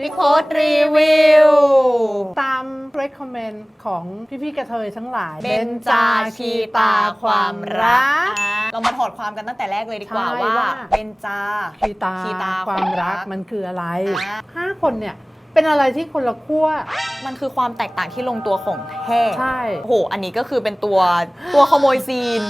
พี่โค้ดรีวิว ตาม recommend ของพี่ๆกระเทยทั้งหลายเบนจาคีตาความรักอ่าเรามาถอดความกันตั้งแต่แรกเลยดีกว่าใช่ว่า ว่า เบนจา คีตาคีตาความรักความรัก มันคืออะไรอ่าห้าคนเนี่ย เป็นอะไรที่คนละขั้วมันคือความแตกต่างที่ลงตัวของแท้ใช่ โอ้โห อันนี้ก็คือเป็นตัวตัวขโมยซีน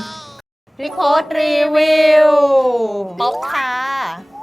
พี่โค้ดรีวิวป๊อกค่ะ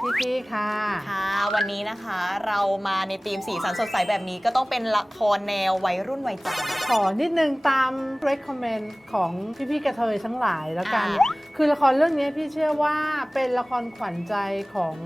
พี่กี้ค่ะ ค่ะ วันนี้นะคะ เรามาในธีมสีสันสดใสแบบนี้ก็ต้องเป็นละครแนววัยรุ่นวัยจันทร์ขอนิดนึงตาม recommend ของพี่ๆกระเทยทั้งหลายแล้วกัน อ่า คือละครเรื่องนี้พี่เชื่อว่าเป็นละครขวัญใจของ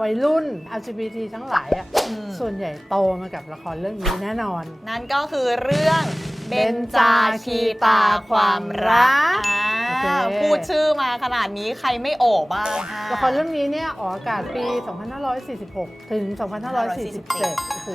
วัยรุ่น LGBT ทั้งหลายอะอืมส่วนใหญ่โตมากับละครเรื่องนี้แน่นอน นั่นก็คือเรื่อง เบเบนนจาจาคีคีตาตาความรักความรักอ่าโอเค พูดชื่อมาขนาดนี้ใครไม่ออกบ้างละครเรื่องนี้เนี่ยออกอากาศปี 2546 ถึง 2547 โอ้โห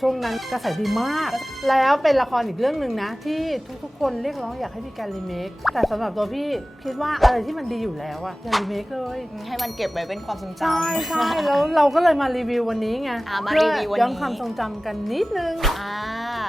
ช่วงนั้นกระแสดีมาก แล้วเป็นละครอีกเรื่องหนึ่งนะ ที่ทุกๆ คนเรียกร้องอยากให้มีการรีเมค แต่สำหรับตัวพี่คิดว่าอะไรที่มันดีอยู่แล้วอะอย่ารีเมคเลย ให้มันเก็บไว้เป็นความทรงจำ ใช่ใช่แล้วเราก็เลยมารีวิววันนี้ไงอะมาเพื่รีวิววันนี้ย้อนความทรงจำกันนิดนึง อ่า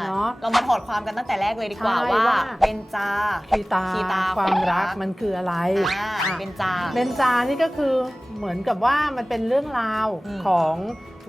เนอะเรามาถอดความกันตั้งแต่แรกเลยดีกว่าใช่ว่าว่า เบนจา คีตาคีตาความรักความรัก มันคืออะไรอ่าอะเบนจา เบนจานี่ก็คือเหมือนกับว่ามันเป็นเรื่องราวอืมของ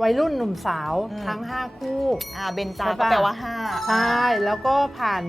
วัยรุ่นหนุ่มสาวอืม ทั้ง 5 คู่ อ่าเบนจาใช่ก็ปะ แปลว่าห้า ใช่แล้วก็ผ่าน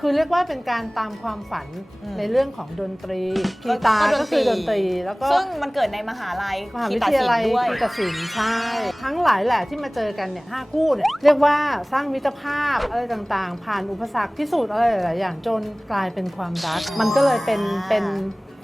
คือเรียกว่าเป็นการตามความฝันอืมในเรื่องของดนตรีก็กีตาร์ก็ดนตรีก็คือดนตรี แล้วก็ซึ่งมันเกิดในมหาลัยมหาคีวิตาทศิยาลลัยป์ด้วย กีตาศิลป์ใช่ ทั้งหลายแหละที่มาเจอกันเนี่ยห้าคู่เนี่ยเรียกว่าสร้างมิตรภาพอะไรต่างๆ ผ่านอุปสรรคพิสูจน์อะไรหลายๆอย่างจนกลายเป็นความรัก มันก็เลยเป็นเป็น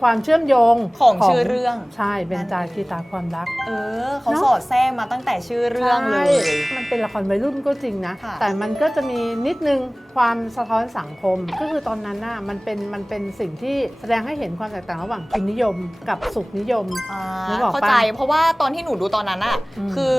ความเชื่อมโยงของชื่อเรื่อง ใช่เป็นจาคีตาความรัก เออเขาเนอะ สอดแทรกมาตั้งแต่ชื่อเรื่องเลย ใช่มันเป็นละครวัยรุ่นก็จริงนะ ค่ะแต่มันก็จะมีนิดนึง ความสะท้อนสังคม ก็คือตอนนั้นน่ะมันเป็นมันเป็นสิ่งที่แสดงให้เห็นความแตกต่างระหว่างทุนนิยมกับสุขนิยมอ่านึกออกปะเข้าใจ เพราะว่าตอนที่หนูดูตอนนั้นอะอืมคือ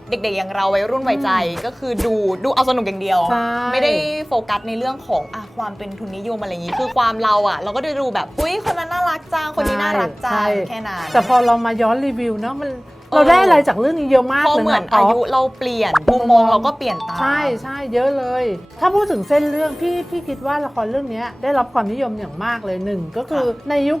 เด็กๆ อย่างเราวัยรุ่นวัยใจก็คือดูดูเอาสนุกอย่างเดียวใช่ไม่ได้โฟกัสในเรื่องของอะความเป็นทุนนิยมอะไรอย่างงี้ คือความเราอะเราก็ได้ดูแบบอุ้ยคนนั้นน่ารักจังคนนี้น่ารักจัใช่งแค่นั้นแต่พอเรามาย้อนรีวิวเนาะมัน เออเราได้อะไรจากเรื่องนี้เยอะมากพอเลยเหมือนนะอายุต๊กเราเปลี่ยนมุมมองเราก็เปลี่ยนตามใช่ใช่เยอะเลย ถ้าพูดถึงเส้นเรื่องพี่พี่คิดว่าละครเรื่องนี้ได้รับความนิยมอย่างมากเลยหนึ่งก็คือในยุค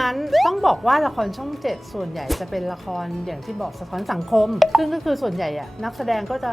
นั้นต้องบอกว่าละครช่องเจ็ดส่วนใหญ่จะเป็นละครอย่างที่บอกสะท้อนสังคม ซึ่งก็คือส่วนใหญ่อะนักแสดงก็จะ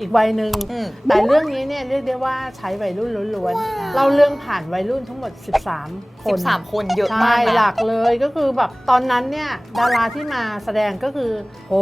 อีกวัยหนึ่งอืมแต่เรื่องนี้เนี่ยเรียกได้ว่าใช้วัยรุ่นล้วนๆเล่าเรื่องผ่านวัยรุ่นทั้งหมด 13 คน13 คนเยอะใช่มากนะหลักเลยก็คือแบบตอนนั้นเนี่ยดาราที่มาแสดงก็คือโห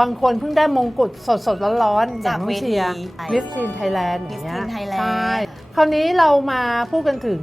บางคนเพิ่งได้มงกุฎสดสดๆร้อนๆอย่างน้องเชียร์มิสทีนไทยแลนด์อย่างเงี้ย Miss Teen Thailand ใช่คราวนี้เรามาพูดกันถึง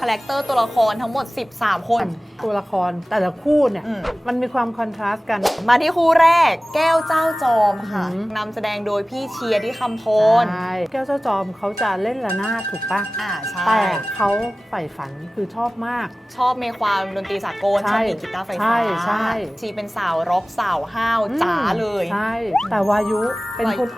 คาแรคเตอร์ตัวละครทั้งหมด 13 คน ตัวละครแต่ละคู่เนี่ยอืม มันมีความคอนทราสต์กัน มาที่คู่แรก แก้วเจ้าจอมค่ะอืมนำแสดงโดยพี่เชียร์ที่คำพลใช่แก้วเจ้าจอมเขาจะเล่นระนาดถูกปะอ่าใช่ แต่เขาใฝ่ฝันคือชอบมาก ชอบในความดนตรีสากล ใช่ชอบดีดกีตาร์ไฟใช่ฟ้าใช่ ชีเป็นสาวร็อกสาวห้าวจ๋าเลย ใช่ แต่วายุเป็นวายุ คน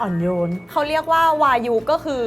อ่อนโยน เขาเรียกว่าวายุก็คือ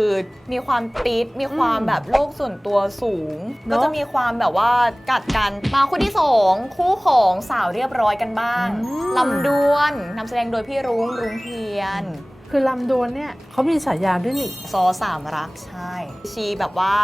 มีความติดมีความอืมแบบโลกส่วนตัวสูง เนก็อะจะมีความแบบว่ากัดกันมาคู่ที่สองคู่ของสาวเรียบร้อยกันบ้างอืม ลำดวนนำแสดงโดยพี่รุ้งรุ้งเทียน คือลำดวนเนี่ยเขามีฉายาด้วยนี่ซอสามรักใช่ ชีแบบว่า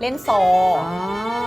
เล่นซออ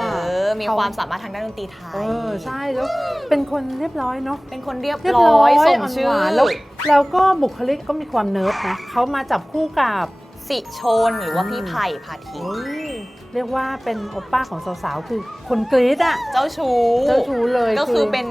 เออมีความสามารถทางด้านดนตรีไทเอย อใช่แล้วเป็นคนเรียบร้อยเนาะเป็นคนเรียบเรียบร้ร้ออยยสมอ่อนชื่หอวานแล้วแล้วก็บุคลิกก็มีความเนิร์ดนะเขามาจับคู่กับ สิชนหรือว่าอืมพี่ไผ่พาทิตโอ้ยเรียกว่าเป็นโอป้าของสาวๆ คือคนกรี๊ดอะเจ้าชู้เจ้าชู้เลย ก็คือเป็น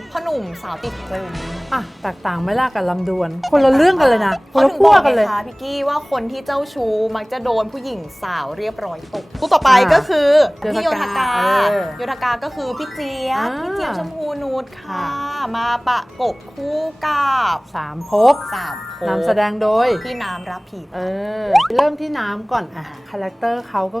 พ่อหนุ่มสาวติดตรึมอะแตกต่างไหม่ล่ะกับลำดวน คนละเรื่องกันเลยนะคนละขั้วกันเลย พราะถึงบอกไงคะพี่กี้ว่าคนที่เจ้าชู้มักจะโดนผู้หญิงสาวเรียบร้อยตกคู่ต่อไปอ่าก็คือโยธกาพี่โยธกาเออโยธกาก็คือพี่เจี๊ยบอ่า พี่เจี๊ยบชมพูนูดค่ะค่ะมาประกบคู่กับสามภพสามโพนำแสดงโดย พี่น้ำรับผิดเออ เริ่มที่น้ำก่อนอะคาแรคเตอร์เขาก็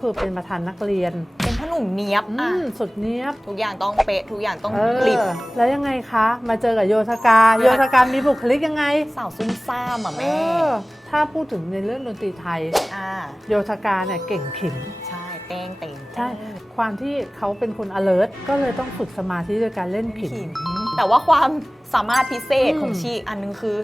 คือเป็นประธานนักเรียนเป็นพ่อหนุ่มเนี้ยบอือะมสุดเนี้ยบทุกอย่างต้องเป๊ะทุกอย่างต้องเอกลิบ อแล้วยังไงคะ มาเจอกับโยธกา โยโยธธกามีบุคลิกยังไง สาวซุ่มซ่ามอะเอแม่อถ้าพูดถึงในเรื่องดนตรีไทย อ่าโยธกาเนี่ยเก่งขิง ใช่เต้งเต้งใช่ ความที่เขาเป็นคน alert ก็เลยต้องฝึกสมาธิโดยการเล่นขิง ขิงแต่ว่าความสามารถพิเศษอืม ของชีอีกอันนึงคือ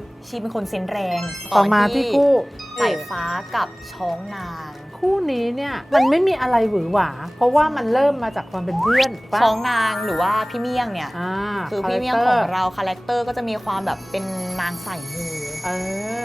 ชีเป็นคนเซนส์แรงต่อมาที่คู่ สายฟ้ากับช้องนาง คู่นี้เนี่ยมันไม่มีอะไรหวือหวา เพราะว่ามันเริ่มมาจากความเป็นเพื่อนปะช้องนางหรือว่าพี่เมี่ยงเนี่ยอ่าคือพี่เมี่ยงของเราคาแรคเตอร์ก็จะมีความแบบเป็นนางใส่มูเอ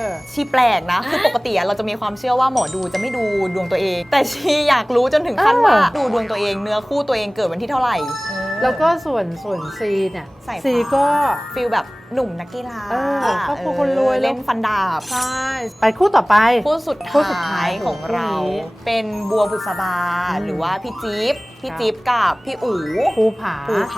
อ ชีแปลกนะ คือปกติอะเราจะมีความเชื่อว่าหมอดูจะไม่ดูดวงตัวเอง แต่ชีอยากรู้จนถึงขั้นว่าเออ ดูดวงตัวเองเนื้อคู่ตัวเองเกิดวันที่เท่าไหร่เออ แล้วก็ส่วนส่วนซีเนี่ยสายฟ้า ซีก็ ฟิลแบบหนุ่มนักกีฬาเออครอบครัวคนรวยเออเล่นฟันดาบ ใช่ไปคู่ต่อไป คู่สุดคู่สุดท้าท้ายยของเรา คู่นี้เป็นบัวบุษบา อืม หรือว่าพี่จิ๊บพี่ครับจิ๊บกับพี่อู๋ภูผาภูผ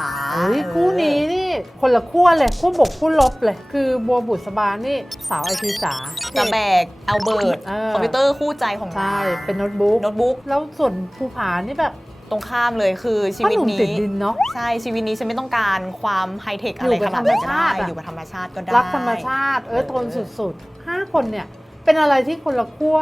าเฮ้ยคู่นี้นี่คนละขั้วเลยคู่บกคู่ลบเลย คือบัวบุษบานี่สาวไอทีจ๋า จะแบกอัลเบิร์ตเออ คอมพิวเตอร์คู่ใจของใช่เราเป็นโน้ตบุ๊กโน้ตบุ๊กแล้วส่วนภูผานี่แบบ ตรงข้ามเลยคือชีพ่อวิตหนุ่มนี้ติดดินเนาะใช่ชีวิตนี้ฉันไม่ต้องการความไฮเทคออะไรยู่กับขนาดนั้นก็ธรรมชาได้ติอะอยู่กับธรรมชาติก็ได้รักธรรมชาติเออเออทนสุดๆ 5 คนเนี่ย เป็นอะไรที่คนละขั้ว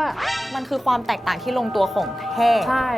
มันคือความแตกต่างที่ลงตัวของแท้ใช่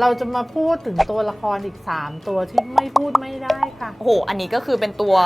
เราจะมาพูดถึงตัวละครอีก 3 ตัวที่ไม่พูดไม่ได้ค่ะ โอ้โห อันนี้ก็คือเป็นตัว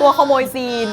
ตัวขโมยซีน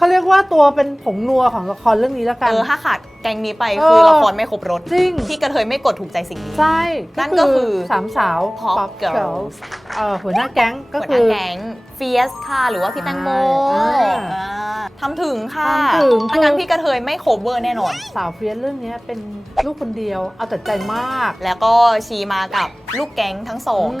เขาเรียกว่าตัวเป็นผงนัวของละครเรื่องนี้แล้วกัน เออถ้าขาดแกงนี้ไปเออคือละครไม่ครบรถจริง ที่กระเทยไม่กดถูกใจสิ่งนี้ ใช่นั่นก็คือสามสาว Pop Pop Girls Girls เอ่อหัวหน้าแก๊งก็หัวหคืน้าอ แก๊งเฟียสค่ะหรือว่าพี่แตงโมอ่าอ่าทำถึงค่ะทำถึงถ้างั้นพี่กระเทยไม่โคเวอร์แน่นอน สาวเฟียสเรื่องนี้เป็นลูกคนเดียว เอาแต่ใจมาก แล้วก็ชีมากับลูกแก๊งทั้งสองอืม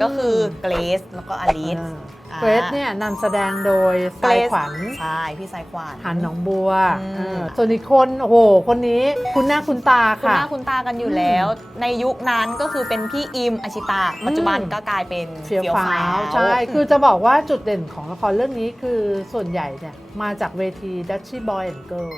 ก็คือเกรซแล้วก็อลิส อ่าอ่า เกรซเนี่ยนำแสดงโดยสายขวัญใช่พี่สายขวัญหันหนองบัวอืมเออส่วนอีกคนโอ้โหคนนี้คุณหน้าคุณตาคุณค่ะหน้าคุณตากันอยู่แล้ว ในยุคนั้นก็คือเป็นพี่อิมอชิตา ปัจจุบันก็กลายเป็นเฟียวฟ้าววใช่คือจะบอกว่าจุดเด่นของละครเรื่องนี้คือส่วนใหญ่เนี่ยมาจากเวที Dutchy Boy and Girl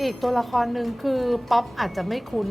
อีกตัวละครหนึ่งคือป๊อปอาจจะไม่คุ้น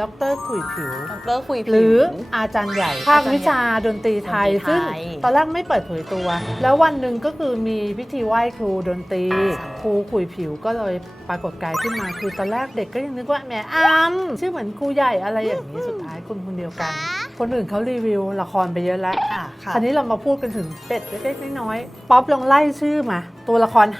ด็อกเตอร์ขุยผิว ดรคุยหผิรือวอาจารย์ใหญ่ภาควิชาดนตรีไทย ดนตรีไทย ซึ่งตอนแรกไม่เปิดเผยตัว แล้ววันหนึ่งก็คือมีพิธีไหว้ครูดนตรีใช่ครูขุยผิวก็เลยปรากฏกายขึ้นมา คือตอนแรกเด็กก็ยังนึกว่าแหมอ้ำชื่อเหมือนครูใหญ่อะไรอย่างนี้สุดท้ายคุณคนเดียวกัน คนอื่นเขารีวิวละครไปเยอะแล้ว อะค่ะ คราวนี้เรามาพูดกันถึงเป็ดเล็กๆน้อยๆป๊อปลองไล่ชื่อมา ตัวละคร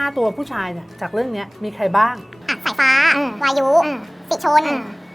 5 ตัวผู้ชายเนี่ยจากเรื่องเนี้ยมีใครบ้าง อะสายฟ้า วายุ สิชน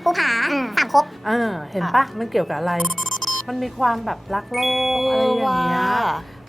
ภูผาสามภพเออเห็นปะมันเกี่ยวกับอะไร มันมีความแบบรักโลกเออะไรออย่างว่าเงี้ย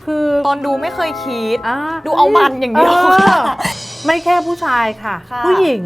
คือตอนดูไม่เคยคิดอะดูเอามันอย่างเดียวอไม่แค่ผู้ชายค่ะค่ะ ผู้หญิง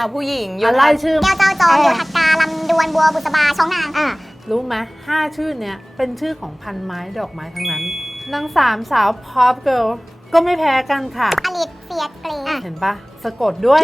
อะผู้หญิงโยอะธาไล่ชื่อแก้วเจ้าจอมเออโยธกาลำดวนบัวบุษบาช้องนางรู้ไหมห้าชื่อเนี้ยเป็นชื่อของพันไม้ดอกไม้ทั้งนั้นนางสามสาวพอปเกิลก็ไม่แพ้กันค่ะอลิสเฟียสเกรซเห็นปะสะกดด้วย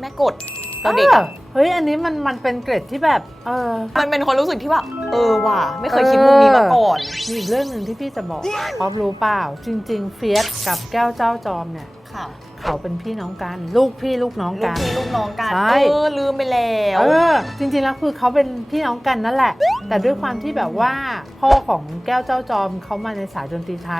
แม่กด เราเด็กออะอเฮ้ยอันนี้มันมันเป็นเกรดที่แบบเออมันเป็นความรู้สึกที่ว่าเออว่ะไม่เคยคิดมุมนี้มาก่อน มีอีกเรื่องหนึ่งที่พี่จะบอกพร้อมรู้เปล่า จริง ๆ เฟียสกับแก้วเจ้าจอมเนี่ยค่ะ เขาเป็นพี่น้องกัน ลูกพี่ลูกน้องลูกกันพี่ลูกน้องกันใช่ เออลืมไปแล้วเออจริงๆแล้วคือเขาเป็นพี่น้องกันนั่นแหละ แต่ด้วยความที่แบบว่าพ่อของแก้วเจ้าจอมเขามาในสายดนตรีไท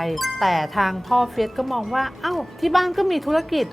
ย แต่ทางพ่อเฟียสก็มองว่าเอ้าที่บ้านก็มีธุรกิจ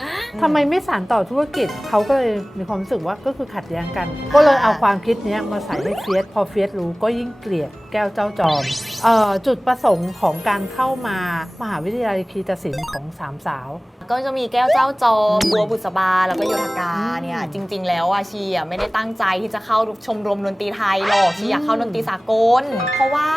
ทำไมไม่สานต่อธุรกิจเขาก็เลยมีความรู้สึกว่าก็คือขัดแย้งกัน ก็เลยเอาความคิดเนี้ยมาใส่ให้เฟียสพอเฟียสรู้ก็ยิ่งเกลียดแก้วเจ้าจอมเอ่อจุดประสงค์ของการเข้ามามหาวิทยาลัยคีตศิลป์ของสามสาว ก็จะมีแก้วเจ้าจอมบัวบุษบา แล้วก็โยธกาอืมเนี่ยจริง ๆ แล้วอะชีอะไม่ได้ตั้งใจที่จะเข้าชมรมดนตรีไทยหรอกชีอยากเข้าดนตรีสากล เพราะว่า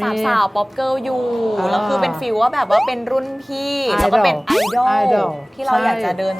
สามมีสาวป๊อปเกิลอยู่อ่าแล้วคือเป็นฟิลว่าแบบว่าเป็นรุ่นพี่แล้วก็เป็นไอดอไอดอลลที่เราใช่อยากจะเดิน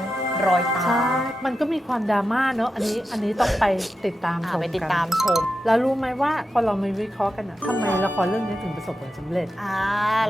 รอยตามใช่ มันก็มีความดราม่าเนอะ อันนี้ อันนี้ต้องไปติดตามชอ่ามไปติดกันตามชม แล้วรู้ไหมว่าพอเรามาวิเคราะห์กันอะทำไมละครเรื่องนี้ถึงประสบผลสำเร็จ อ่า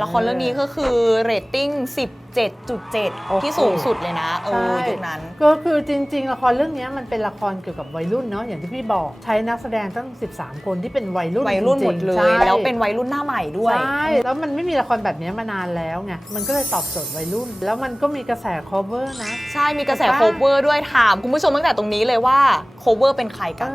ละครเรื่องนี้ก็คือเรตติ้งโอ17.7เคที่สูงสุดเลยนะ เออใช่ยุคนั้น ก็คือจริง ๆ ละครเรื่องนี้มันเป็นละครเกี่ยวกับวัยรุ่นเนาะอย่างที่พี่บอกใช้นักแสดงตั้ง 13 คนที่เป็นวัยรุ่นวัยรุ่นหมดจงๆเลใช่ยแล้วเป็นวัยรุ่นหน้าใหม่ด้วย ใช่แล้วมันไม่มีละครแบบนี้มานานแล้วไงมันก็เลยตอบโจทย์วัยรุ่น แล้วมันก็มีกระแส cover นะ ใช่มีกระแสถูกปะโคเวอร์ด้วยถามคุณผู้ชมตั้งแต่ตรงนี้เลยว่าโคเวอร์เป็นใครเอกัน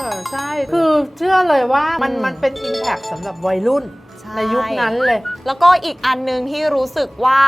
อใช่ คือเชื่อเลยว่ามันอืม มันเป็น impact สำหรับวัยรุ่นใช่ในยุคนั้นเลย แล้วก็อีกอันหนึงที่รู้สึกว่า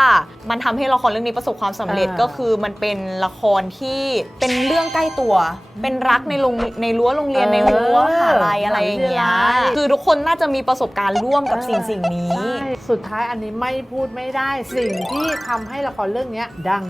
มันทำให้ละครเรื่องนี้ประสบความสำเร็จอ่าก็คือมันเป็นละครที่เป็นเรื่องใกล้ตัว เป็นรักในโรงในรั้วโรงเรียนเออในรั้วมหาลัยอะไรอย่างเงี้ย มหาวิทยาลัยคือทุกคนน่าจะมีประสบการณ์ร่วมกับสิ่งสิ่งนี้ ใช่ สุดท้ายอันนี้ไม่พูดไม่ได้สิ่งที่ทำให้ละครเรื่องเนี้ยดัง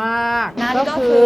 มากนั่นๆก็ก็คืคื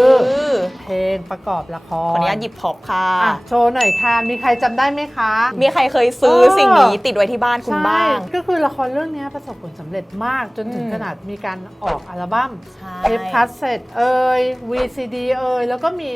ออเพลงประกอบละคขอรอนุญาตหยิบพอบค่ะ อะโชว์หน่อยค่ะ มีใครจำได้ไหมคะ มีใครเคยซื้อเออ สิ่งนี้ติดไว้ที่บ้านคุณบ้าง ใช่ก็คือละครเรื่องเนี้ยประสบผลสำเร็จมากจนถึงอืม ขนาดมีการออกอัลบั้มใช่ เทปคัสเซ็ตเอ่ย VCD เอ่ยแล้วก็มี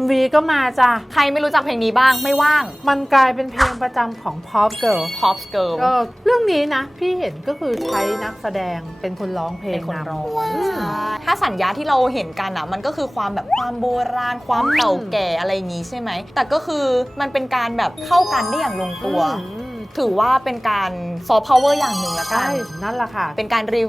MV ก็มาจ้ะ ใครไม่รู้จักเพลงนี้บ้างไม่ว่างมันกลายเป็นเพลงประจำของ Pop Girl Pop Girl เออเรื่องนี้นะ พี่เห็นก็คือใช้นักแสดงเป็นคนร้องเพลงเป็นคนนำร้องอืมใช่ ถ้าสัญญาที่เราเห็นกันอะ มันก็คือความแบบความโบราณ ความเก่าแก่อะไรอย่างงี้ใช่ไหม แต่ก็คือมันเป็นการแบบเข้ากันได้อย่างลงตัว อืม ถือว่าเป็นการซอฟต์พาวเวอร์อย่างหนึ่งละกัใช่น นั่นแหละค่ะเป็นการรี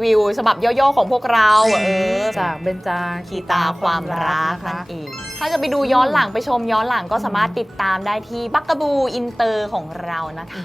วิวฉบับย่อๆของพวกเราเออจากเบญจาขีตาความรักนะนั่คะนเอง ถ้าจะไปดูย้อนหลังไปชมย้อนหลังก็สามารถติดตามได้ที่บักกะบูอินเตอร์ของเรานะคะ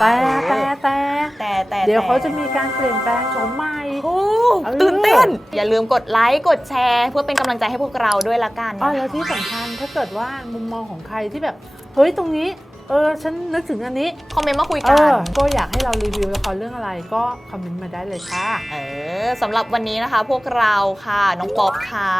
แต่แต่แต่แต่แต่เดี๋ยวเขาจะมีการเปลี่ยนแปลงโฉมใหม่ โอ้เออตื่นเต้น อย่าลืมกดไลค์กดแชร์ เพื่อเป็นกำลังใจให้พวกเราด้วยละกันอ๋อนะคะแล้วที่สำคัญถ้าเกิดว่ามุมมองของใครที่แบบ เฮ้ยตรงนี้ เออ ฉันนึกถึงอันนี้คอมเมนต์มาคุยเอกัน อก็อยากให้เรารีวิวละครเรื่องอะไรก็คอมเมนต์มาได้เลยค่ะเออสำหรับวันนี้นะคะพวกเราค่ะ น้องป๊อปค่ะ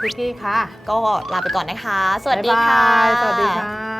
พิกกี้ค่ะก็ลาไปก่อนนะคะ สวัสดีค่ะ บ๊ายบายสวัสดีค่ะ